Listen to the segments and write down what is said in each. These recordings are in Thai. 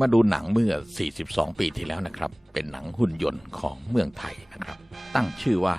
มาดูหนังเมื่อ 42 ปีที่แล้วนะครับ เป็นหนังหุ่นยนต์ของเมืองไทยนะครับ ตั้งชื่อว่า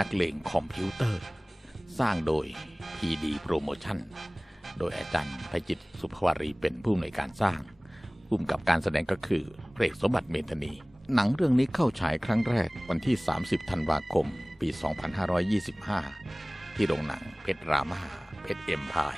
นักเลงคอมพิวเตอร์ สร้างโดย PD Promotion โดยอาจารย์ไพจิตสุภวารีเป็นผู้อำนวยการสร้างผู้กำกับการแสดงก็คือเรกสมบัติเมธนี หนังเรื่องนี้เข้าฉายครั้งแรกวันที่ 30 ธันวาคม ปี 2525 ที่โรงหนังเพชรรามาเพชรเอ็มพาย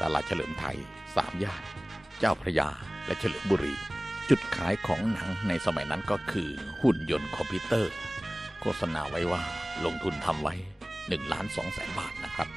ตลาดเฉลิมไทยสามย่านเจ้าพระยา และเฉลิมบุรี จุดขายของหนังในสมัยนั้นก็คือหุ่นยนต์คอมพิวเตอร์ โฆษณาไว้ว่าลงทุนทำไว้1ล้าน2แสนบาทนะครับ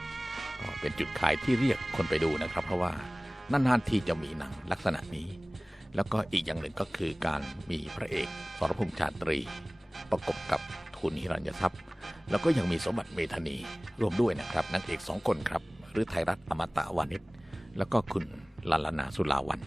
ก็เป็นจุดขายที่เรียกคนไปดูนะครับ เพราะว่านานๆทีจะมีหนังลักษณะนี้ แล้วก็อีกอย่างหนึ่งก็คือการมีพระเอกสรพงษ์ชาตรี ประกบกับทุนฮิรัญยทรัพย์ แล้วก็ยังมีสมบัติเมธานีร่วมด้วยนะครับนางเอกสองคนครับหรือไทยรัฐอมตะวานิชแล้วก็คุณลลนาสุลาวัน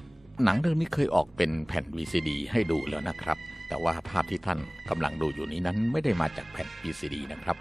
หนังเรื่องนี้เคยออกเป็นแผ่น VCD ให้ดูแล้วนะครับ แต่ว่าภาพที่ท่านกำลังดูอยู่นี้นั้นไม่ได้มาจากแผ่น VCD นะครับ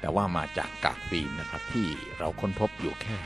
แต่ว่ามาจากกากฟิล์มนะครับที่เราค้นพบอยู่แค่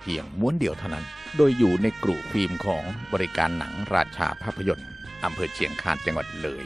เพียงม้วนเดียวเท่านั้น โดยอยู่ในกลุ่มฟิล์มของบริการหนังราชาภาพยนตร์อำเภอเชียงคานจังหวัดเลย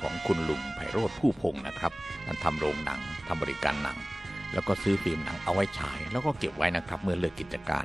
ของคุณลุงไพโรธผู้พงศ์นะครับท่านทำโรงหนังทำบริการหนัง แล้วก็ซื้อฟิล์มหนังเอาไว้ฉาย แล้วก็เก็บไว้นะครับเมื่อเลิกกิจการ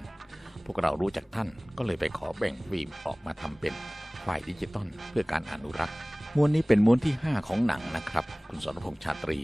พวกเรารู้จักท่านก็เลยไปขอแบ่งฟิล์มออกมาทำเป็นไฟล์ดิจิตอลเพื่อการอนุรักษ์ม้วนนี้เป็นม้วนที่ 5 ของหนังนะครับ คุณสรพงษ์ชาตรี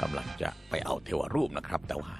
กำลังจะไปเอาเทวรูปนะครับ แต่ว่า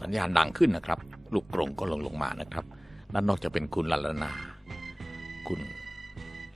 สัญญาณดังขึ้นนะครับ ลูกกรงก็ลงลงมานะครับด้านนอกจะเป็นคุณลัลนา คุณ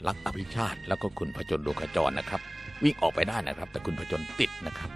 ลักษณ์อภิชาติ แล้วก็คุณพจนดวงขจรนะครับ วิ่งออกไปได้นะครับ แต่คุณพจนติดนะครับ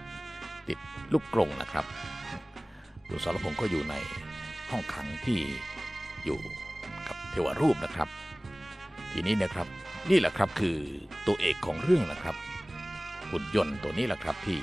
ติดลูกกรงนะครับคุณสรพงษ์ก็อยู่ในห้องขังที่ อยู่กับเทวรูปนะครับ ทีนี้นะครับนี่แหละครับคือตัวเอกของเรื่องนะครับ หุ่นยนต์ตัวนี้แหละครับที่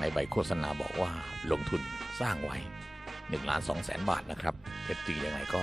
ในใบโฆษณาบอกว่าลงทุนสร้างไว้1ล้าน2แสนบาทนะครับเท็จจริงยังไงก็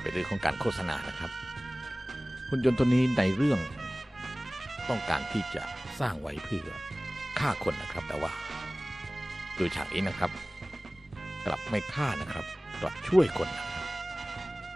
เป็นเรื่องของการโฆษณานะครับ หุ่นยนต์ตัวนี้ในเรื่องต้องการที่จะสร้างไว้เพื่อฆ่าคนนะครับ แต่ว่าโดยฉากนี้นะครับ กลับไม่ฆ่านะครับกลับช่วยคนนะครับ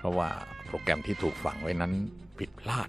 เพราะว่าโปรแกรมที่ถูกฝังไว้นั้นผิดพลาด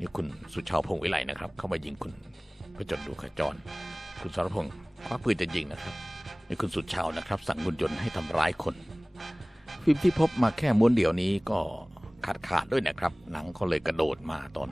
นี่คุณสุชาวพงษ์วิไลนะครับ เข้ามายิงคุณพระจนดูขจร คุณสรพงษ์คว้าปืนจะยิงนะครับนี่คุณสุชาวนะครับ สั่งหุ่นยนต์ให้ทำร้ายคน ฟิล์มที่พบมาแค่ม้วนเดียวนี้ก็ขาดขาดด้วยนะครับ หนังเขาเลยกระโดดมาตอน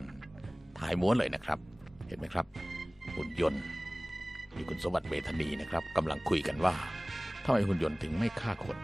ท้ายม้วนเลยนะครับ เห็นไหมครับหุ่นยนต์มีคุณสมบัติเมธานีนะครับกำลังคุยกันว่าทำไมหุ่นยนต์ถึงไม่ฆ่าคน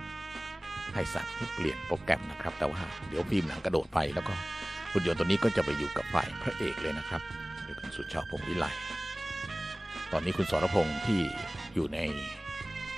ให้สั่งให้เปลี่ยนโปรแกรมนะครับ แต่ว่าเดี๋ยวฟิล์มหนังกระโดดไปแล้วก็หุ่นยนต์ตัวนี้ก็จะไปอยู่กับฝ่ายพระเอกเลยนะครับโดยคุณสุชาวพงษ์วิไลตอนนี้คุณสรพงษ์ที่อยู่ใน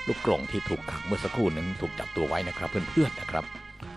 ลูกกรงที่ถูกขังเมื่อสักครู่นั้นถูกจับตัวไว้นะครับ เพื่อนๆนะครับ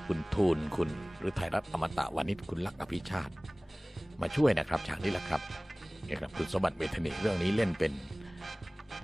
คุณทูลคุณหรือไทยรัฐอมตะวานิชคุณลักษณ์อภิชาติ มาช่วยนะครับฉากนี้แหละครับเนี่ยครับคุณสมบัติเมธนีเรื่องนี้เล่นเป็น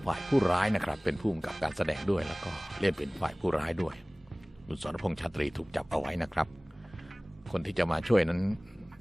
ฝ่ายผู้ร้ายนะครับ เป็นผู้กำกับการแสดงด้วยแล้วก็เล่นเป็นฝ่ายผู้ร้ายด้วย คุณสรพงษ์ชาตรีถูกจับเอาไว้นะครับ คนที่จะมาช่วยนั้น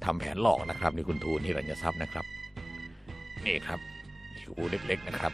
ทำแผนหลอกนะครับนี่คุณทูลนิรัญญทรัพย์นะครับ นี่ครับคิวเล็กๆนะครับ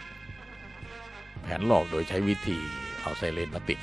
แผนหลอกโดยใช้วิธีเอาไซเรนมาติด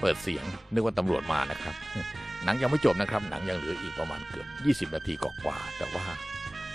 เปิดเสียงนึกว่าตำรวจมานะครับ หนังยังไม่จบนะครับ หนังยังเหลืออีกประมาณเกือบ 20 นาทีกว่าแต่ว่า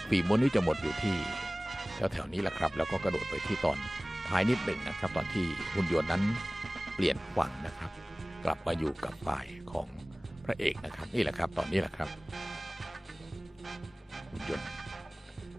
ปีม้วนนี้จะหมดอยู่ที่แถวๆนี้แหละครับ แล้วก็กระโดดไปที่ตอนท้ายนิดหนึ่งนะครับ ตอนที่หุ่นยนต์นั้นเปลี่ยนฝั่งนะครับ กลับมาอยู่กับฝ่ายของพระเอกนะครับนี่แหละครับตอนนี้แหละครับหุ่นยนต์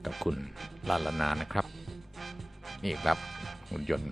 กับคุณลาลนานะครับ นี่ครับหุ่นยนต์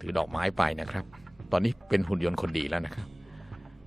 ถือดอกไม้ไปนะครับ ตอนนี้เป็นหุ่นยนต์คนดีแล้วนะครับ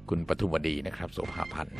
คุณปทุมวดีนะครับโสภาพันธ์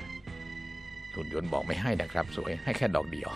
หุ่นยนต์บอกไม่ให้นะครับ สวยให้แค่ดอกเดียว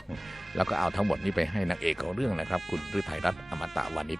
แล้วก็เอาทั้งหมดนี้ไปให้นางเอกของเรื่องนะครับ คุณฤทัยรัตน์อมตะวานิช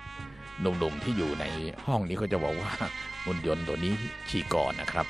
หนุ่มๆที่อยู่ในห้องนี้ก็จะบอกว่าหุ่นยนต์ตัวนี้ฉี่ก่อนนะครับ